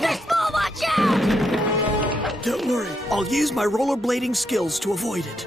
Mr. Small, watch out! Don't worry, I'll use my rollerblading skills to avoid it.